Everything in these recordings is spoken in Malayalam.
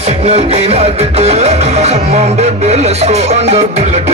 signal gain added Come on baby, let's go on the bullet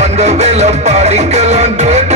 On the villa party, kill on dead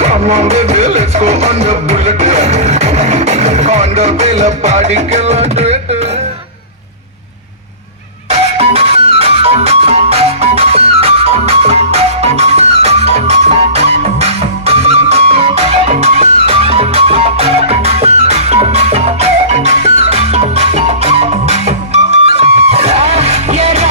Come on baby, let's go on the bullet On the villa party, kill on dead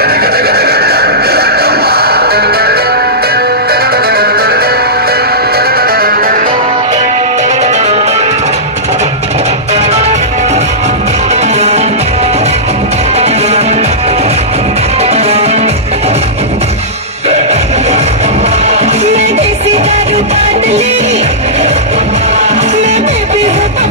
Chega, chega, chega, chega.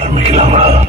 para mí la verdad.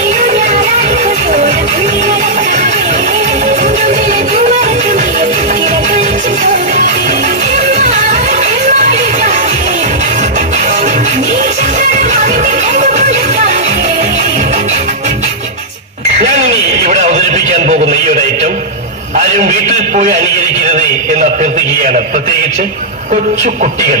കൊച്ചു കുട്ടികൾ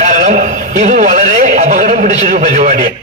കാരണം ഇത് വളരെ അപകടം പിടിച്ചൊരു പരിപാടിയാണ്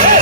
Hey!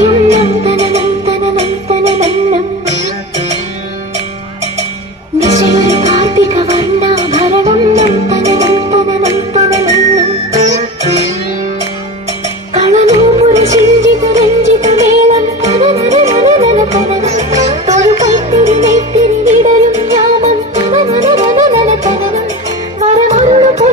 you.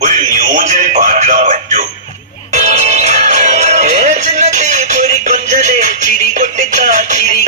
ഒരു ന്യൂജൻ പാട്ടിടാൻ പറ്റുമോ? ചിരി കൊട്ടിത്താ ചിരികെ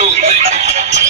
those things.